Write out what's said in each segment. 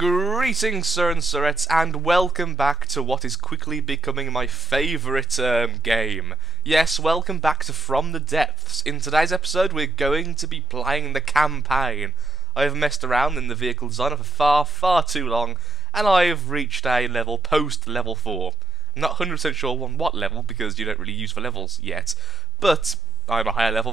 Greetings, sir and sirettes, and welcome back to what is quickly becoming my favourite um, game. Yes, welcome back to From the Depths. In today's episode, we're going to be playing the campaign. I have messed around in the vehicle designer for far, far too long, and I have reached a level post level 4. I'm not 100% sure on what level, because you don't really use for levels yet, but I'm a higher level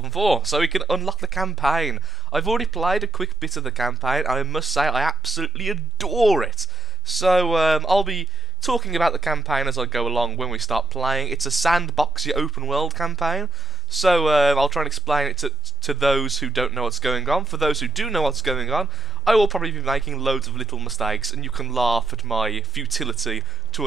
than 4, so we can unlock the campaign. I've already played a quick bit of the campaign, I must say I absolutely adore it. So um, I'll be talking about the campaign as I go along when we start playing. It's a sandboxy open world campaign, so um, I'll try and explain it to, to those who don't know what's going on. For those who do know what's going on, I will probably be making loads of little mistakes, and you can laugh at my futility to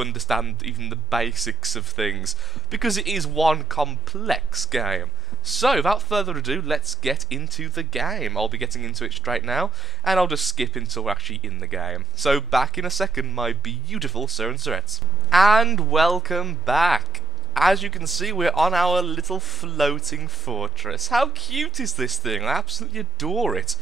understand even the basics of things, because it is one complex game. So, without further ado, let's get into the game. I'll be getting into it straight now, and I'll just skip until we're actually in the game. So, back in a second, my beautiful Sir and Sirettes. And welcome back. As you can see, we're on our little floating fortress. How cute is this thing? I absolutely adore it.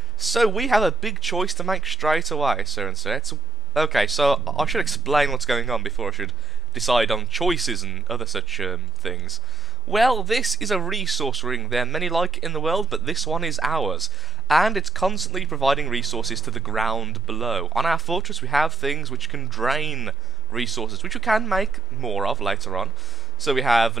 So, we have a big choice to make straight away, Sir and Sirettes. Okay, so I should explain what's going on before I should decide on choices and other such um, things. Well, this is a resource ring. There are many like it in the world, but this one is ours. And it's constantly providing resources to the ground below. On our fortress, we have things which can drain resources, which we can make more of later on. So we have a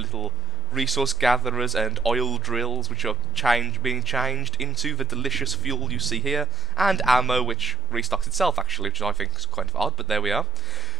little resource gatherers and oil drills, which are change, being changed into the delicious fuel you see here, and ammo, which restocks itself, actually, which I think is kind of odd, but there we are.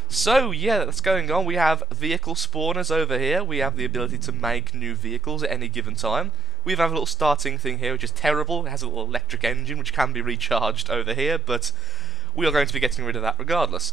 So, yeah, that's going on. We have vehicle spawners over here. We have the ability to make new vehicles at any given time. We have a little starting thing here, which is terrible. It has a little electric engine, which can be recharged over here, but we are going to be getting rid of that regardless.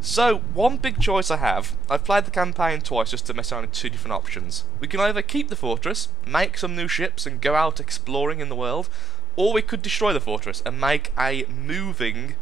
So, one big choice I have, I've played the campaign twice just to mess around with two different options. We can either keep the fortress, make some new ships and go out exploring in the world, or we could destroy the fortress and make a moving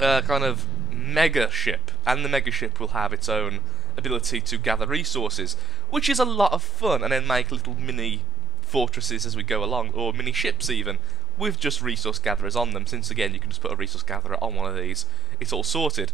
uh, kind of mega ship, and the mega ship will have its own ability to gather resources, which is a lot of fun, and then make little mini fortresses as we go along, or mini ships even, with just resource gatherers on them, since again you can just put a resource gatherer on one of these, it's all sorted.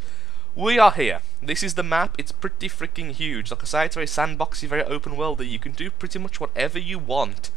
We are here. This is the map. It's pretty freaking huge. Like I say, it's very sandboxy, very open world. That you can do pretty much whatever you want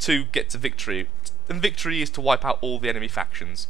to get to victory. And victory is to wipe out all the enemy factions.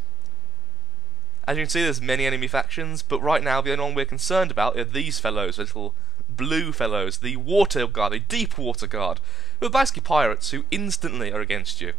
As you can see, there's many enemy factions, but right now the only one we're concerned about are these fellows, the little blue fellows, the water guard, the deep water guard, who are basically pirates who instantly are against you.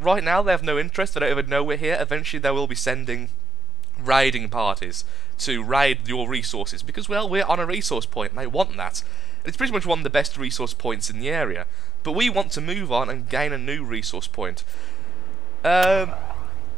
Right now they have no interest, they don't even know we're here. Eventually they will be sending raiding parties to raid your resources because, well, we're on a resource point and they want that. It's pretty much one of the best resource points in the area. But we want to move on and gain a new resource point. Um,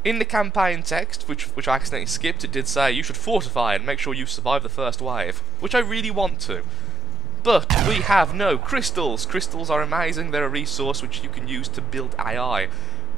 in the campaign text, which which I accidentally skipped, it did say you should fortify and make sure you survive the first wave, which I really want to. But we have no crystals. Crystals are amazing. They're a resource which you can use to build AI.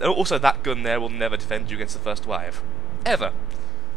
Also, that gun there will never defend you against the first wave. Ever.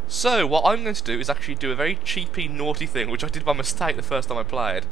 So, what I'm going to do is actually do a very cheapy, naughty thing, which I did by mistake the first time I played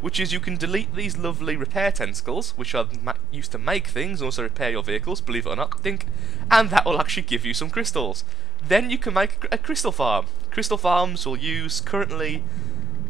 which is you can delete these lovely repair tentacles, which are used to make things and also repair your vehicles, believe it or not, think, and that will actually give you some crystals. Then you can make a crystal farm. Crystal farms will use currently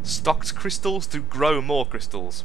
stocked crystals to grow more crystals.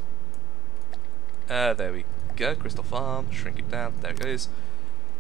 Uh, there we go, crystal farm, shrink it down, there it goes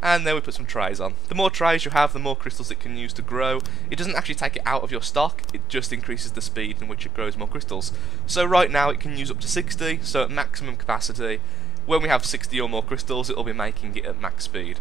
and then we put some tries on. The more tries you have, the more crystals it can use to grow. It doesn't actually take it out of your stock, it just increases the speed in which it grows more crystals. So right now it can use up to 60, so at maximum capacity, when we have 60 or more crystals, it will be making it at max speed.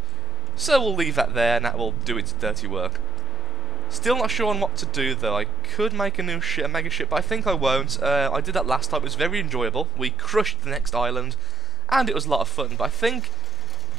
So we'll leave that there, and that will do its dirty work. Still not sure on what to do though. I could make a new ship, a mega ship, but I think I won't. Uh, I did that last time. It was very enjoyable. We crushed the next island, and it was a lot of fun. But I think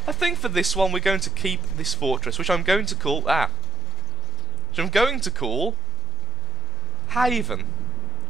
I think for this one we're going to keep this fortress, which I'm going to call, ah, which I'm going to call Haven.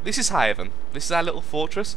This is Haven. This is our little fortress.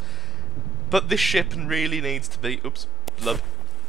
But this ship really needs to be, oops, blood,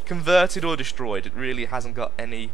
converted or destroyed. It really hasn't got any,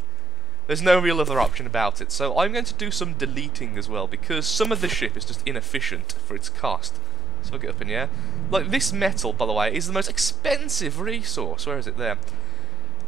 there's no real other option about it. So I'm going to do some deleting as well, because some of the ship is just inefficient for its cost. So I'll get up in here. Like, this metal, by the way, is the most expensive resource. Where is it there?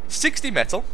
60 metal.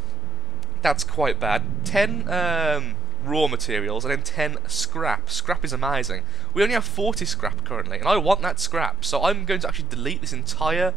That's quite bad. 10 um, raw materials, and then 10 scrap. Scrap is amazing. We only have 40 scrap currently, and I want that scrap, so I'm going to actually delete this entire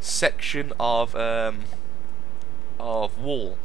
section of, um, of wall.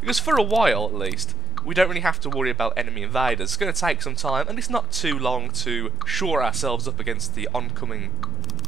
Because for a while, at least, we don't really have to worry about enemy invaders. It's going to take some time, and it's not too long to shore ourselves up against the oncoming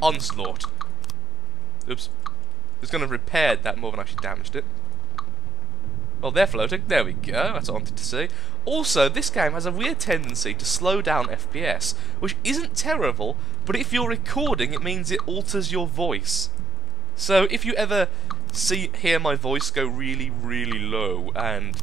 onslaught. Oops. It's going to repair that more than actually damaged it. Well, they're floating. There we go. That's what I wanted to see. Also, this game has a weird tendency to slow down FPS, which isn't terrible, but if you're recording, it means it alters your voice. So if you ever see hear my voice go really, really low and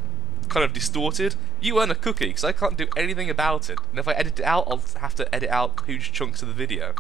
kind of distorted, you earn a cookie, because I can't do anything about it. And if I edit it out, I'll have to edit out huge chunks of the video.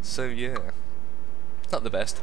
So yeah, not the best.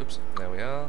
Oops, there we are.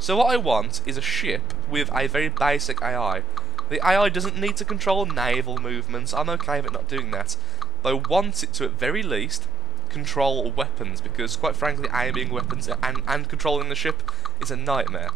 So what I want is a ship with a very basic AI. The AI doesn't need to control naval movements, I'm okay with it not doing that. But I want it to at very least control weapons, because quite frankly aiming weapons and, and controlling the ship is a nightmare.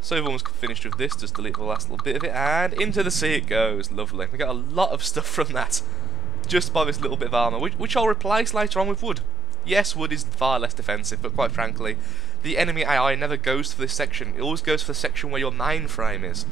So we've almost finished with this, just delete the last little bit of it, and into the sea it goes. Lovely. We got a lot of stuff from that, just by this little bit of armour, which, which I'll replace later on with wood. Yes, wood is far less defensive, but quite frankly, the enemy AI never goes for this section. It always goes for the section where your mainframe is,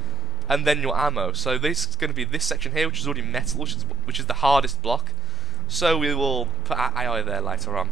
and then your ammo. So this is going to be this section here, which is already metal, which is, which is the hardest block. So we will put our AI there later on.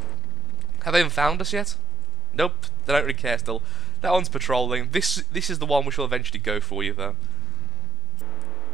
Have they even found us yet? Nope, they don't really care still. That one's patrolling. This this is the one which will eventually go for you, though.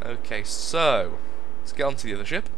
Okay, so let's get onto the other ship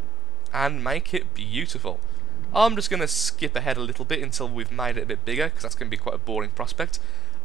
and make it beautiful. I'm just going to skip ahead a little bit until we've made it a bit bigger, because that's going to be quite a boring prospect.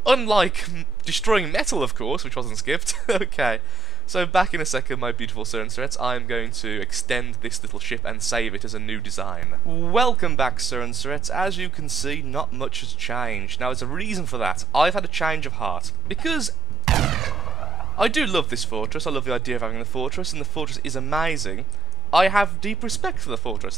Unlike destroying metal, of course, which wasn't skipped. okay, so back in a second, my beautiful Sir and Sirettes, I'm going to extend this little ship and save it as a new design. Welcome back, Sir and Sirettes. As you can see, not much has changed. Now, there's a reason for that. I've had a change of heart. Because I do love this fortress. I love the idea of having the fortress, and the fortress is amazing. I have deep respect for the fortress,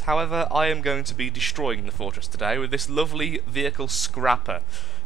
however I am going to be destroying the fortress today with this lovely vehicle scrapper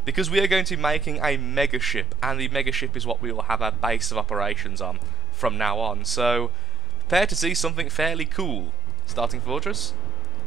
because we are going to be making a mega ship and the mega ship is what we will have our base of operations on from now on so prepare to see something fairly cool. Starting fortress,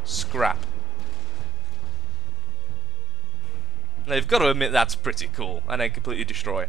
scrap. Now you've got to admit that's pretty cool and then completely destroy.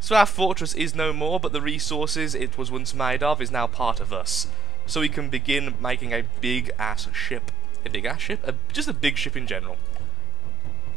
So our fortress is no more but the resources it was once made of is now part of us so we can begin making a big ass ship. A big ass ship? A, just a big ship in general.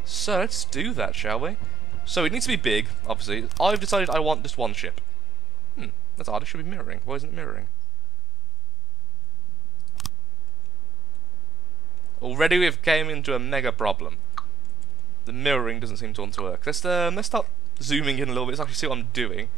So let's do that, shall we? So it needs to be big, obviously. I've decided I want just one ship. Hmm, that's odd, it should be mirroring. Why isn't it mirroring? Already we've came into a mega problem. The mirroring doesn't seem to want to work. Let's, um, let's start zooming in a little bit, let's actually see what I'm doing.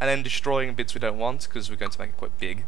And then destroying bits we don't want, because we're going to make it quite big.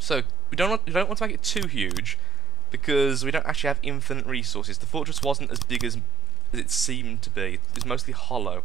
So we don't want, we don't want to make it too huge because we don't actually have infinite resources. The fortress wasn't as big as, as it seemed to be. It's mostly hollow.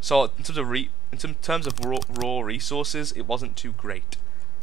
So in terms of re in terms of raw, raw resources, it wasn't too great.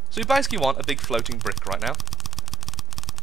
So we basically want a big floating brick right now.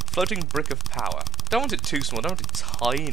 Floating brick of power. Don't want it too small, don't want it tiny,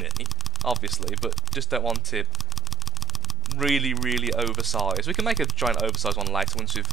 obviously, but just don't want it really, really oversized. We can make a giant oversized one later once we've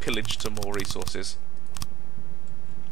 pillaged some more resources.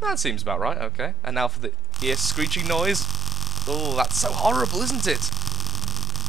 That seems about right, okay. And now for the ear screeching noise. Oh, that's so horrible, isn't it?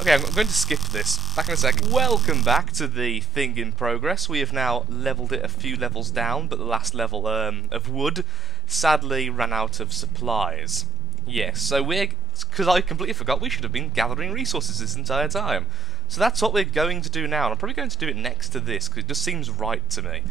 Okay, I'm going to skip this. Back in a second. Welcome back to the thing in progress. We have now leveled it a few levels down, but the last level um, of wood sadly ran out of supplies. Yes, so we're... Because I completely forgot we should have been gathering resources this entire time. So that's what we're going to do now, and I'm probably going to do it next to this, because it just seems right to me.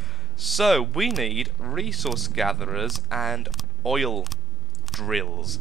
So, we need resource gatherers and oil drills,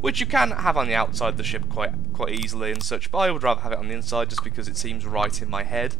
which you can have on the outside of the ship quite quite easily and such, but I would rather have it on the inside just because it seems right in my head.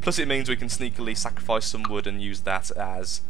Plus it means we can sneakily sacrifice some wood and use that as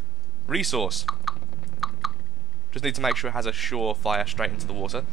resource. Just need to make sure it has a sure fire straight into the water.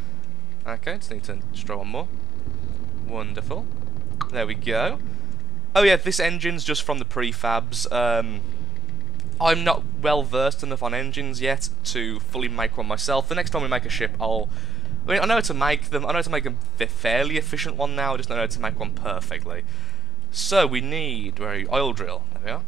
Okay, just need to destroy one more. Wonderful. There we go. Oh yeah, this engine's just from the prefabs. Um, I'm not well versed enough on engines yet to fully make one myself. The next time we make a ship, I'll... I mean, I know how to make them. I know how to make a fairly efficient one now. I just don't know how to make one perfectly. So we need where you? oil drill. There we are.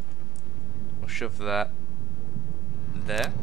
We'll shove that there.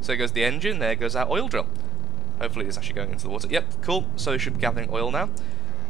So goes the engine, there goes our oil drill. Hopefully it's actually going into the water. Yep, cool. So it should be gathering oil now.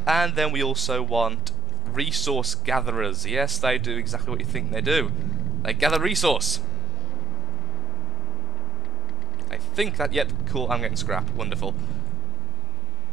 And then we also want resource gatherers. Yes, they do exactly what you think they do. They gather resource. I think that, yep, cool, I'm getting scrap. Wonderful.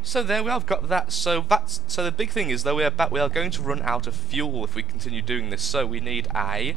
So there we have got that. So that's so the big thing is though we are back, we are going to run out of fuel if we continue doing this. So we need a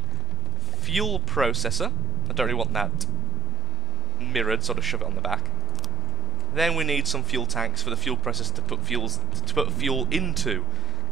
fuel processor. I don't really want that mirrored, sort of shove it on the back. Then we need some fuel tanks for the fuel processor to put fuels to put fuel into.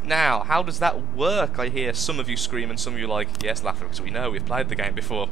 Now, how does that work? I hear some of you scream and some of you like, yes, laughing because we know we've played the game before.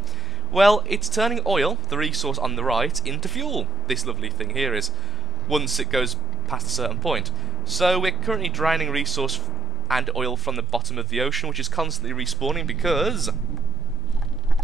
Well, it's turning oil, the resource on the right, into fuel. This lovely thing here is, once it goes past a certain point. So we're currently draining resource and oil from the bottom of the ocean, which is constantly respawning because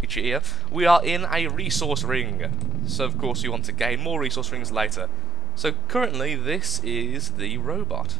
itchy ear, we are in a resource ring. So of course you want to gain more resource rings later. So currently this is the robot.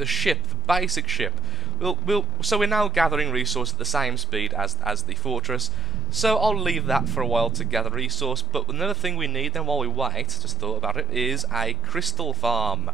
The ship, the basic ship. We'll, we'll, so we're now gathering resource at the same speed as, as the fortress. So I'll leave that for a while to gather resource, but another thing we need then while we wait, just thought about it, is a crystal farm.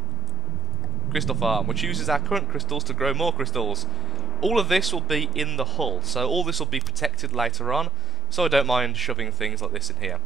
Crystal farm, which uses our current crystals to grow more crystals. All of this will be in the hull, so all this will be protected later on, so I don't mind shoving things like this in here.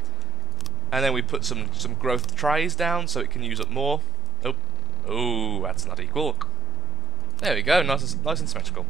And then we put some, some growth trays down so it can use up more. Oh, oh, that's not equal. There we go, nice, nice and symmetrical.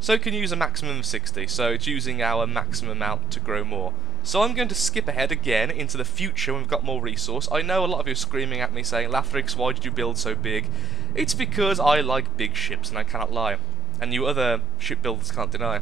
So it can use a maximum of 60, so it's using our maximum amount to grow more. So I'm going to skip ahead again into the future when we've got more resource. I know a lot of you are screaming at me saying, Lathrix, why did you build so big? It's because I like big ships and I cannot lie. And you other shipbuilders can't deny.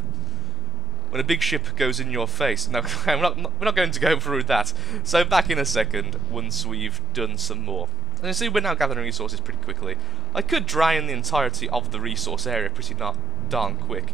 When a big ship goes in your face. No, we're not, we're not going to go through that. So back in a second once we've done some more. And you see we're now gathering resources pretty quickly. I could drain the entirety of the resource area pretty not darn quick.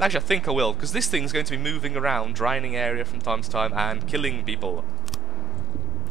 Actually, I think I will, because this thing's going to be moving around, draining area from time to time, and killing people.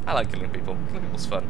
I like killing people. Killing people's fun.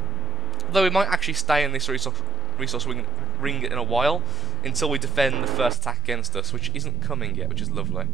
Though we might actually stay in this resource, resource ring, ring in a while, until we defend the first attack against us, which isn't coming yet, which is lovely.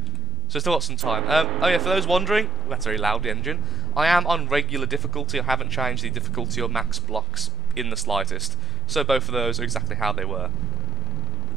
So still got some time. Um, oh yeah, for those wondering, that's a very loud, engine. I am on regular difficulty. I haven't changed the difficulty or max blocks in the slightest. So both of those are exactly how they were.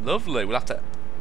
Lovely. We'll have to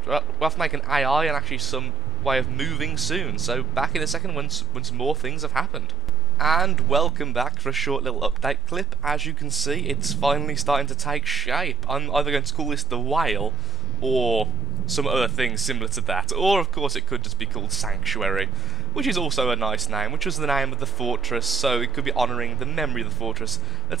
we'll have to make an AI and actually some way of moving soon. So back in a second once once more things have happened. And welcome back for a short little update clip. As you can see, it's finally starting to take shape. I'm either going to call this the whale or some other thing similar to that. Or, of course, it could just be called Sanctuary, which is also a nice name, which was the name of the fortress, so it could be honouring the memory of the fortress that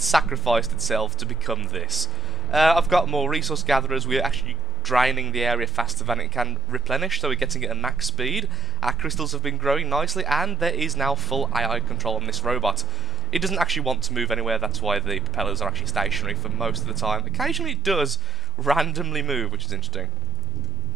sacrificed itself to become this. Uh, I've got more resource gatherers. We're actually draining the area faster than it can replenish, so we're getting it at max speed. Our crystals have been growing nicely, and there is now full AI control on this robot. It doesn't actually want to move anywhere, that's why the propellers are actually stationary for most of the time. Occasionally it does randomly move, which is interesting.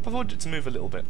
I want it to move a little bit.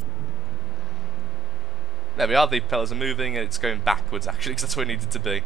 There we are, the propellers are moving and it's going backwards actually because that's where it needed to be.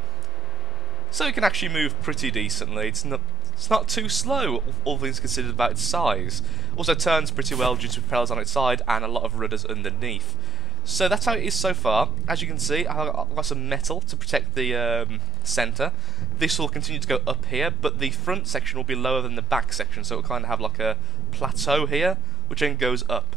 So it can actually move pretty decently. It's not it's not too slow, all things considered about its size. Also turns pretty well due to propellers on its side and a lot of rudders underneath. So that's how it is so far. As you can see, I've got some metal to protect the um, centre. This will continue to go up here, but the front section will be lower than the back section, so it'll kind of have like a plateau here, which then goes up.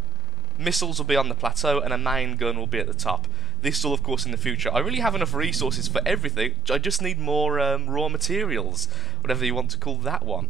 Missiles will be on the plateau, and a main gun will be at the top. This will, of course, in the future. I really have enough resources for everything. I just need more um, raw materials, whatever you want to call that one.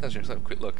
Let's just have a quick look.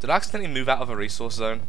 Did I accidentally move out of a resource zone?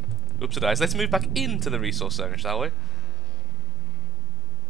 Oops, dies. Let's move back into the resource zone, shall we?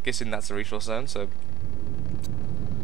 Guessing that's the resource zone, so...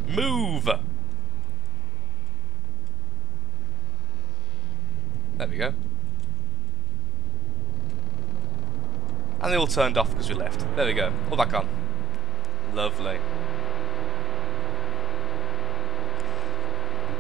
Move! There we go. And they all turned off because we left. There we go. All back on. Lovely.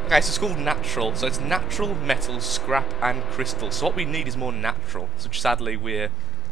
Okay, so it's called natural. So it's natural, metal, scrap, and crystal. So what we need is more natural, which sadly we're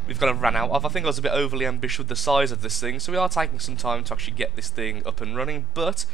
we've got to run out of. I think I was a bit overly ambitious with the size of this thing, so we are taking some time to actually get this thing up and running. But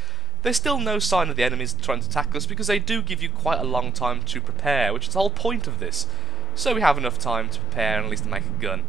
there's still no sign of the enemies trying to attack us because they do give you quite a long time to prepare, which is the whole point of this. So we have enough time to prepare and at least make a gun.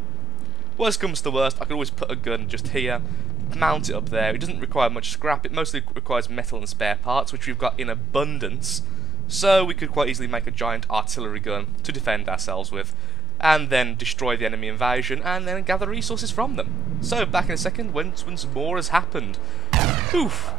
Worst comes to worst, I could always put a gun just here, mount it up there. It doesn't require much scrap, it mostly requires metal and spare parts, which we've got in abundance. So we could quite easily make a giant artillery gun to defend ourselves with, and then destroy the enemy invasion, and then gather resources from them. So, back in a second, once, once more has happened. Oof.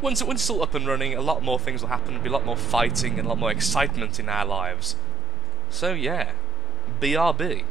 Once, once it's all up and running, a lot more things will happen, there'll be a lot more fighting and a lot more excitement in our lives. So yeah, BRB.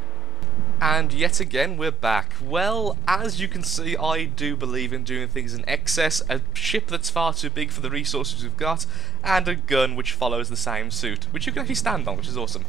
And yet again, we're back. Well, as you can see, I do believe in doing things in excess, a ship that's far too big for the resources we've got, and a gun which follows the same suit, which you can actually stand on, which is awesome.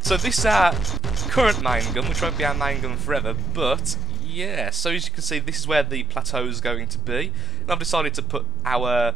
So this uh, current main gun, which won't be our main gun forever, but yeah, so as you can see, this is where the plateau is going to be, and I've decided to put our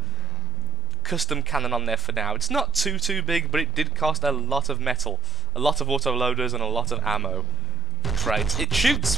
custom cannon on there for now. It's not too, too big, but it did cost a lot of metal, a lot of auto-loaders, and a lot of ammo. Right, it shoots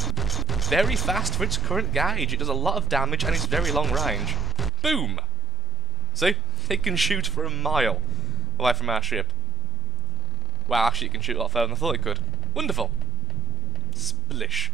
very fast for its current gauge. It does a lot of damage and it's very long range. Boom! See? It can shoot for a mile away from our ship. Wow, actually it can shoot a lot further than I thought it could. Wonderful. Splish.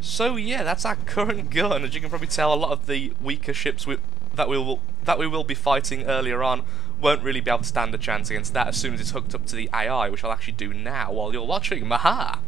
So yeah, that's our current gun. As you can probably tell, a lot of the weaker ships we, that we will that we will be fighting earlier on won't really be able to stand a chance against that as soon as it's hooked up to the AI, which I'll actually do now while you're watching. Maha!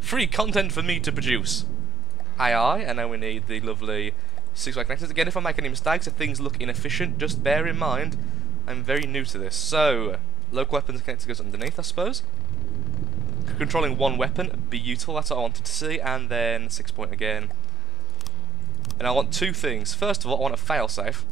Free content for me to produce. Aye aye, and now we need the lovely six-way connectors. Again, if I make any mistakes, if things look inefficient, just bear in mind, I'm very new to this. So, local weapons connector goes underneath, I suppose. Controlling one weapon, beautiful, that's what I wanted to see. And then six point again. And I want two things. First of all, I want a failsafe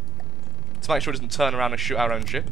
to make sure it doesn't turn around and shoot our own ship.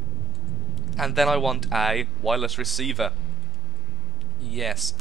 And then I want a wireless receiver. Yes.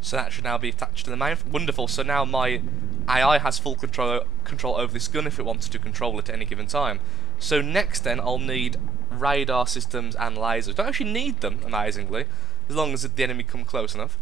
So that should now be attached to the main. Wonderful. So now my AI has full control control over this gun if it wants to control it at any given time. So next then I'll need radar systems and lasers. Don't actually need them, amazingly, as long as the enemy come close enough.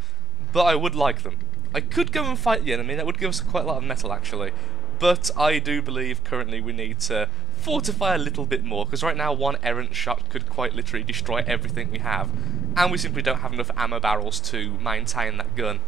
But I would like them. I could go and fight the enemy, that would give us quite a lot of metal actually. But I do believe currently we need to fortify a little bit more, because right now one errant shot could quite literally destroy everything we have and we simply don't have enough ammo barrels to maintain that gun.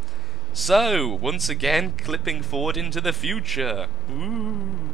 So, once again, clipping forward into the future. Ooh.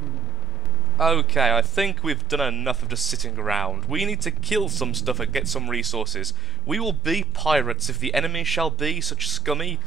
Okay, I think we've done enough of just sitting around. We need to kill some stuff and get some resources. We will be pirates if the enemy shall be such scummy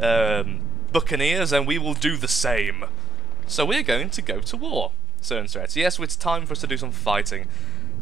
um, buccaneers, and we will do the same. So we're going to go to war. So yes, it's time for us to do some fighting.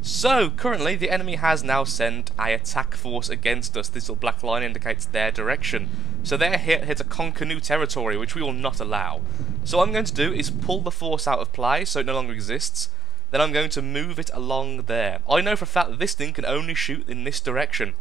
So, currently, the enemy has now sent a attack force against us. This little black line indicates their direction. So they're here, here to conquer new territory, which we will not allow. So what I'm going to do is pull the force out of play, so it no longer exists. Then I'm going to move it along there. I know for a fact that this thing can only shoot in this direction.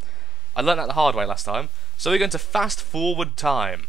I learned that the hard way last time. So we're going to fast forward time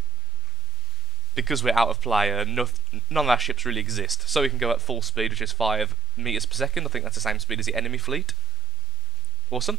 because we're out of play, no, none of our ships really exist. So we can go at full speed, which is 5 meters per second. I think that's the same speed as the enemy fleet. Awesome.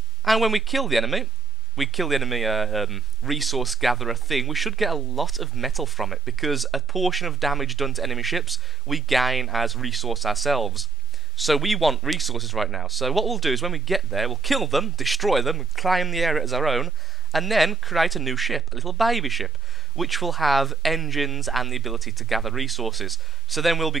And when we kill the enemy, we kill the enemy uh, um, resource gatherer thing, we should get a lot of metal from it, because a portion of damage done to enemy ships we gain as resource ourselves. So we want resources right now. So what we'll do is when we get there, we'll kill them, destroy them, and claim the area as our own, and then create a new ship, a little baby ship which will have engines and the ability to gather resources. So then we'll be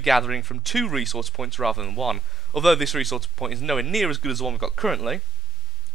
gathering from two resource points rather than one. Although this resource point is nowhere near as good as the one we've got currently.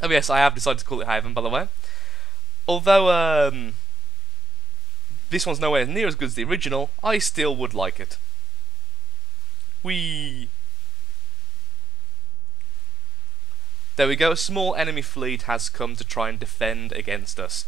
Oh yes, I have decided to call it Haven, by the way. Although um, this one's nowhere near as good as the original, I still would like it. We. There we go, a small enemy fleet has come to try and defend against us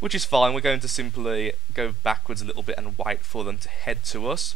which is fine. We're going to simply go backwards a little bit and wait for them to head to us.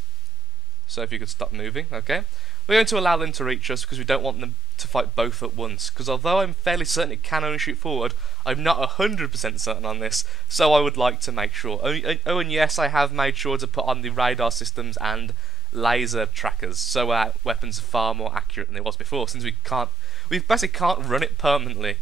So if you could stop moving, okay. We're going to allow them to reach us because we don't want them to fight both at once. Because although I'm fairly certain it can only shoot forward, I'm not 100% certain on this, so I would like to make sure. Oh, oh, and yes, I have made sure to put on the radar systems and laser trackers, so our weapons are far more accurate than they was before, since we can't, we basically can't run it permanently.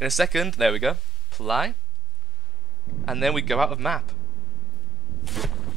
In a second, there we go, play and then we go out of map.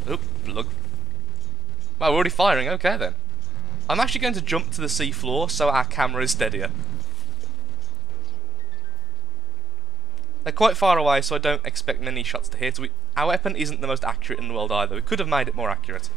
Oop, look. Wow, we're already firing, okay then. I'm actually going to jump to the sea floor so our camera is steadier. They're quite far away, so I don't expect many shots to hit. We, our weapon isn't the most accurate in the world either. We could have made it more accurate.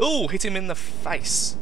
Ooh, hit him in the face.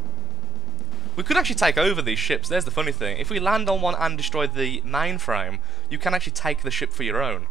We could actually take over these ships. There's the funny thing. If we land on one and destroy the mainframe, you can actually take the ship for your own.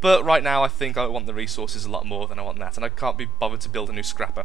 But right now, I think I want the resources a lot more than I want that, and I can't be bothered to build a new scrapper.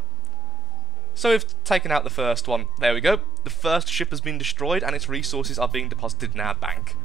So we've taken out the first one. There we go. The first ship has been destroyed, and its resources are being deposited in our bank.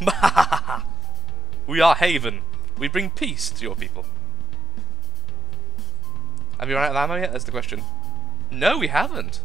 we are Haven. We bring peace to your people. Have you run out of ammo yet? That's the question. No, we haven't.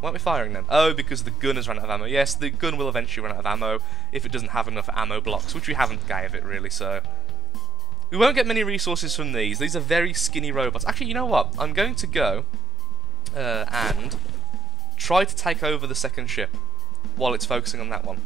Why aren't we firing then? Oh, because the gun has run out of ammo. Yes, the gun will eventually run out of ammo if it doesn't have enough ammo blocks, which we haven't gave it really, so... We won't get many resources from these. These are very skinny robots. Actually, you know what? I'm going to go uh, and try to take over the second ship while it's focusing on that one.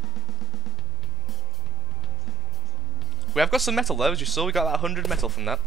We have got some metal though, as you saw. We got about 100 metal from that.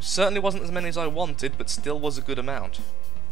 Certainly wasn't as many as I wanted, but still was a good amount.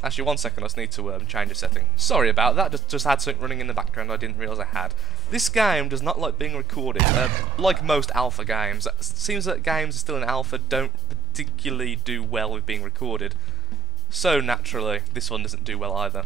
Actually, one second, I just need to um, change a setting. Sorry about that, just, just had something running in the background I didn't realise I had. This game does not like being recorded, uh, like most alpha games. It seems that games still in alpha don't particularly do well with being recorded. So, naturally, this one doesn't do well either.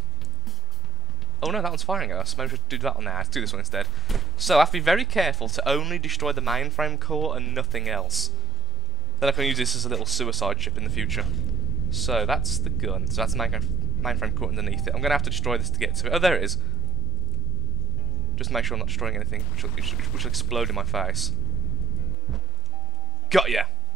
Oh no, that one's firing at us. Maybe we should do that one now. Let's do this one instead. So, I have to be very careful to only destroy the mainframe core and nothing else. Then I can use this as a little suicide ship in the future. So that's the gun. So that's the mainframe core underneath it. I'm going to have to destroy this to get to it. Oh, there it is. Just make sure I'm not destroying anything which will, which will explode in my face. Got ya!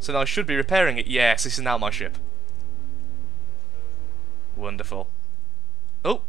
So now I should be repairing it. Yes, this is now my ship. Wonderful. Oh!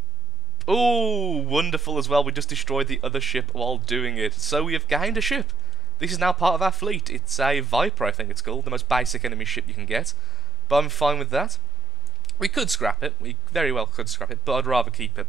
Oh, wonderful as well. We just destroyed the other ship while doing it. So we have gained a ship. This is now part of our fleet. It's a Viper, I think it's called, the most basic enemy ship you can get. But I'm fine with that. We could scrap it. We very well could scrap it, but I'd rather keep it.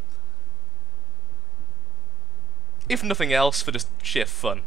If nothing else, for just sheer fun.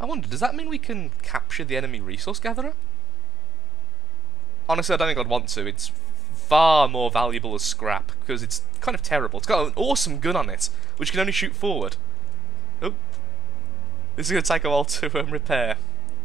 I wonder, does that mean we can capture the enemy resource gatherer? Honestly, I don't think I'd want to. It's far more valuable as scrap, because it's kind of terrible. It's got an awesome gun on it, which can only shoot forward. This is going to take a while to um, repair.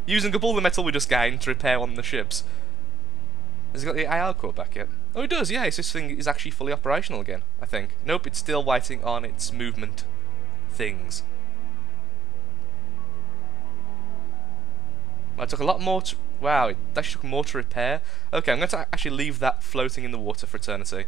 Using up all the metal we just gained to repair one of the ships. Has it got the AR core back yet? Oh, it does, yeah. this thing is actually fully operational again, I think. Nope, it's still waiting on its movement things. Well, it took a lot more to... Wow, it actually took more to repair. Okay, I'm going to actually leave that floating in the water for eternity.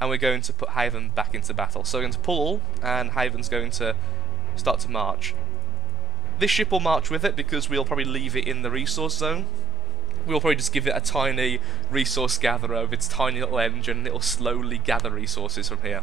And we're going to put Haven back into battle. So we're going to pull, and Haven's going to start to march. This ship will march with it because we'll probably leave it in the resource zone. We'll probably just give it a tiny resource gatherer with its tiny little engine. And it'll slowly gather resources from here.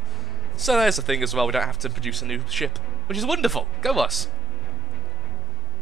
So there's the thing as well, we don't have to produce a new ship, which is wonderful. Go us!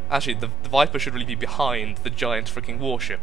Actually, the, the Viper should really be behind the giant freaking warship.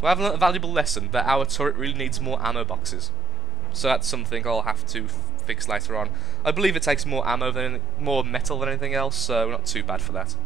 We have a valuable lesson that our turret really needs more ammo boxes. So that's something I'll have to fix later on. I believe it takes more ammo than more metal than anything else, so not too bad for that.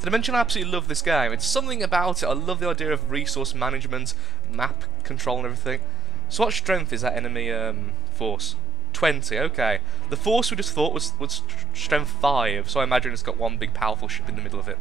To mention I absolutely love this game. It's something about it. I love the idea of resource management, map control and everything. So what strength is that enemy um, force? 20, okay. The force we just thought was, was strength 5, so I imagine it's got one big powerful ship in the middle of it.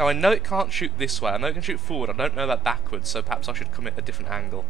Now I know it can't shoot this way, I know it can shoot forward, I don't know that backwards, so perhaps I should come at a different angle.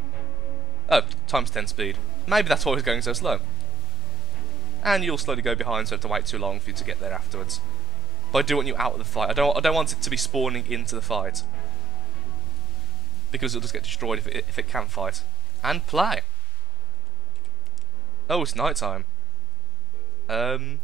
Oh, times 10 speed. Maybe that's why it's going so slow. And you'll slowly go behind, so I have to wait too long for you to get there afterwards. But I do want you out of the fight. I don't. I don't want it to be spawning into the fight because it'll just get destroyed if it if it can fight and play. Oh, it's night time. Um.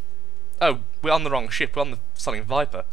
Oh, we're on the wrong ship. We're on the something Viper.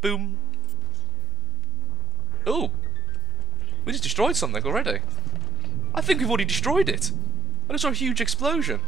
Boom. Oh. We just destroyed something already. I think we've already destroyed it. I just saw a huge explosion.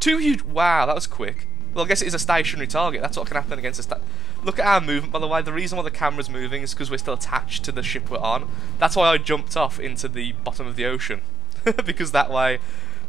Two huge... Wow, that was quick. Well, I guess it is a stationary target. That's what can happen against a sta Look at our movement, by the way. The reason why the camera's moving is because we're still attached to the ship we're on. That's why I jumped off into the bottom of the ocean. because that way,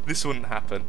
this wouldn't happen.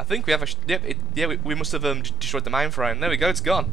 I think we have a... Yep, it, yeah, we, we must have um, destroyed the mainframe. There we go, it's gone.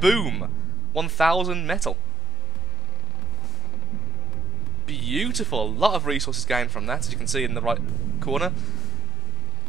Boom! 1,000 metal. Beautiful. A lot of resources gained from that, as you can see in the right corner.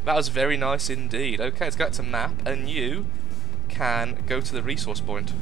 That was very nice indeed. Okay, let's go to map, and you can go to the resource point.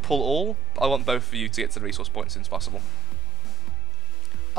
Pull all. I want both of you to get to the resource point as soon as possible.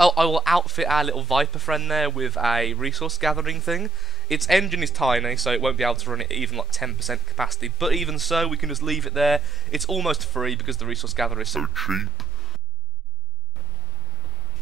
Oh, I will outfit our little Viper friend there with a resource gathering thing. Its engine is tiny, so it won't be able to run it even like 10% capacity, but even so, we can just leave it there. It's almost free because the resource gatherer is so cheap.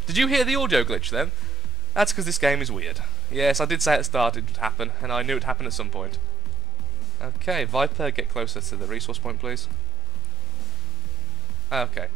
Did you hear the audio glitch then? That's because this game is weird. Yes, I did say at the start it would happen, and I knew it would happen at some point. Okay, Viper, get closer to the resource point, please. Okay.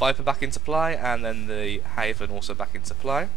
Viper back into play, and then the Haven also back into play.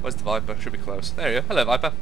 Where's the Viper? Should be close. There you go. Hello, Viper.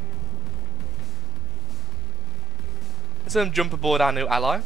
Let's um, jump aboard our new ally.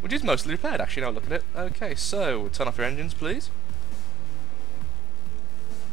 Which is mostly repaired, actually, now look at it. Okay, so, turn off your engines, please.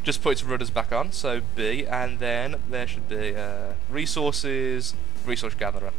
Just put its rudders back on, so B, and then there should be uh, resources, resource gatherer.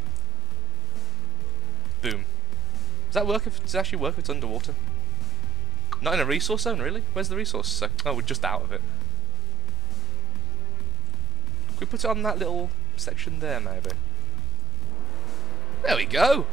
Boom. Does that work if does it actually work if it's underwater? Not in a resource zone, really? Where's the resource? Oh, we're just out of it. Can we put it on that little section there, maybe? There we go!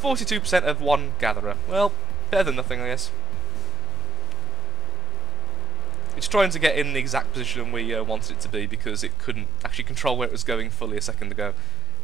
42% of one gatherer. Well, better than nothing, I guess. It's trying to get in the exact position we uh, wanted it to be because it couldn't actually control where it was going fully a second ago.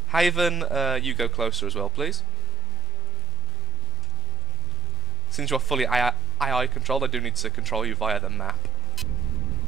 Haven, uh, you go closer as well, please. Since you're fully AI, AI controlled, I do need to control you via the map.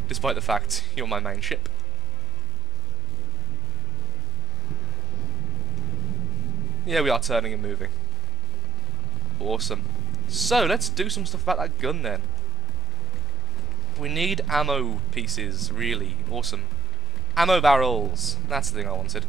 Despite the fact you're my main ship. Yeah, we are turning and moving. Awesome. So, let's do some stuff about that gun then. We need ammo pieces, really. Awesome. Ammo barrels. That's the thing I wanted.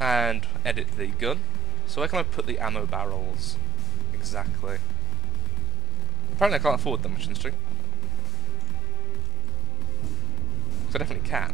And edit the gun. So where can I put the ammo barrels? Exactly. Apparently I can't afford them, which is interesting. So I definitely can.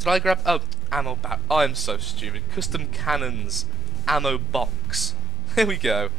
Did I grab... Oh, ammo back. Oh, I'm so stupid. Custom cannons. Ammo box. There we go.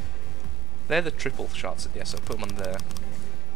They're the triple shots. Yes, I'll put them on there.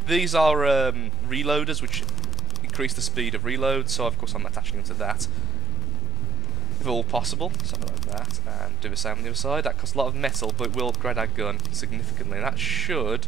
These are um, reloaders, which increase the speed of reload, so of course I'm attaching them to that. If all possible, something like that, and do the same on the other side. That costs a lot of metal, but it will upgrade our gun significantly. That should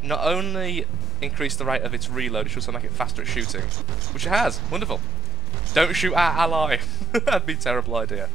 not only increase the rate of its reload, it should also make it faster at shooting. Which it has. Wonderful. Don't shoot our ally. That'd be a terrible idea.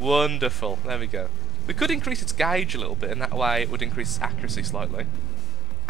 Wonderful. There we go. We could increase its gauge a little bit, and that way it would increase its accuracy slightly.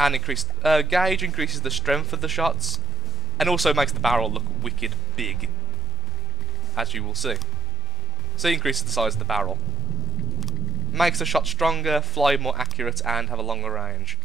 And increase... Uh, gauge increases the strength of the shots, and also makes the barrel look wicked big. As you will see. So it increases the size of the barrel. Makes the shot stronger, fly more accurate, and have a longer range.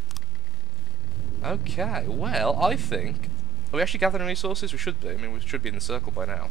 Okay, well, I think... Are we actually gathering resources? We should be. I mean, we should be in the circle by now.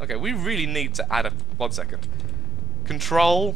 Okay, we really need to add a... One second. Control...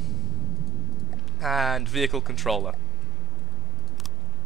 And vehicle controller.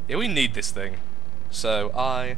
Yeah, we need this thing. So, I...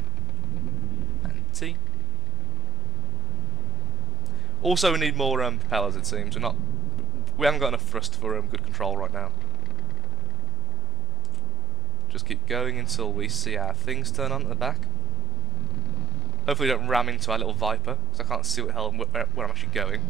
And T. Also, we need more um, propellers, it seems. We're not... We haven't got enough thrust for um, good control right now. Just keep going until we see our things turn on at the back. Hopefully we don't ram into our little Viper, because I can't see what hell where, where I'm actually going.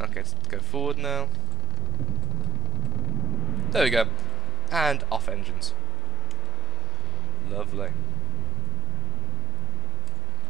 Okay, let's go forward now. There we go. And off engines. Lovely.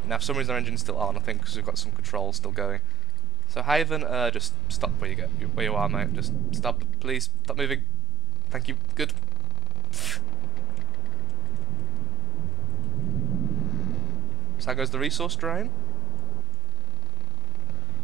Now for some reason our engine's still on, I think because we've got some controls still going. So Haven, uh, just stop where you where you are, mate. Just stop, please. Stop moving. Thank you. Good. So that goes the resource drain?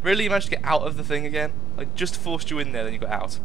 Really, you managed to get out of the thing again? I just forced you in there, then you got out.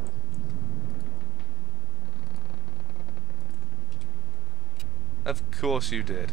Of course you did.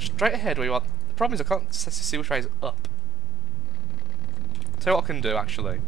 Straight ahead where you are. The problem is I can't see which way is up. You what I can do actually.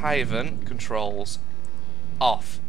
Haven controls off.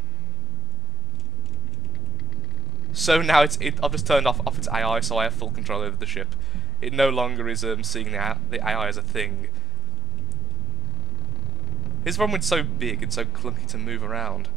So now it's it, I've just turned off off its AI, so I have full control over the ship. It no longer is um, seeing the, the AI as a thing. His problem it's so big and so clunky to move around.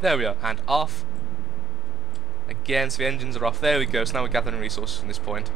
There we are, and off. Again, so the engines are off. There we go, so now we're gathering resources from this point.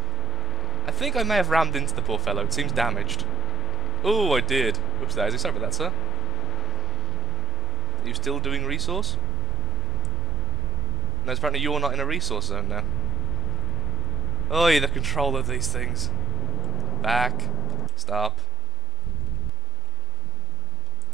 I think I may have rammed into the poor fellow. It seems damaged. Oh, I did. Whoops, there. Sorry about that, sir. Are you still doing resource? No, apparently you're not in a resource zone now. Oh, the control of these things. Back. Stop.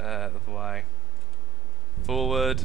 Uh, the way. Forward.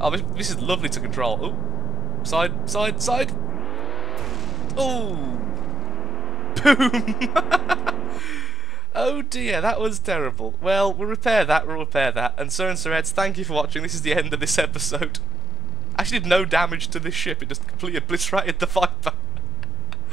Oh, this, this, is lovely to control. Oh, side, side, side. Oh, boom. oh dear, that was terrible. Well, we'll repair that, we'll repair that. And Sir and Sirettes, thank you for watching. This is the end of this episode. Actually did no damage to this ship, it just completely obliterated the Viper.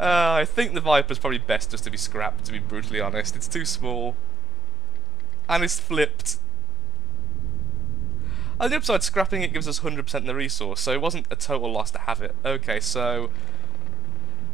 uh, I think the Viper's probably best just to be scrapped, to be brutally honest. It's too small. And it's flipped. On the upside, scrapping it gives us 100% in the resource, so it wasn't a total loss to have it. Okay, so...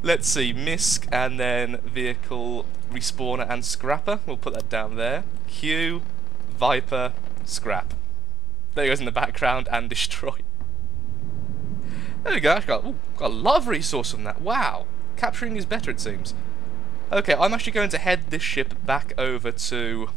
Let's see, MISC and then vehicle respawner and scrapper. We'll put that down there. Q, Viper, scrap. There he goes in the background and destroy. There we go. I've got, ooh, got a lot of resource from that. Wow. Capturing is better, it seems. Okay, I'm actually going to head this ship back over to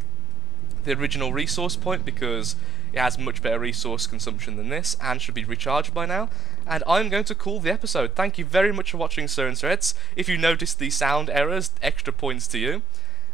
the original resource point because it has much better resource consumption than this and should be recharged by now. And I'm going to call the episode. Thank you very much for watching Sir and Sirettes. If you noticed the sound errors, extra points to you.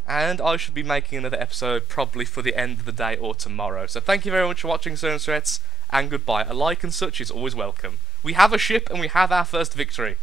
And I should be making another episode probably for the end of the day or tomorrow. So thank you very much for watching Sir and Sirettes and goodbye. A like and such is always welcome. We have a ship and we have our first victory.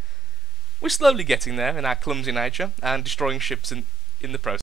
We're slowly getting there in our clumsy nature and destroying ships in, in the process.